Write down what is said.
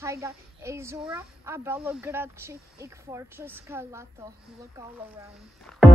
Hi guys, Azora, Abello Graci, ik Fortress Calato. Look all around.